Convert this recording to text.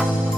Bye.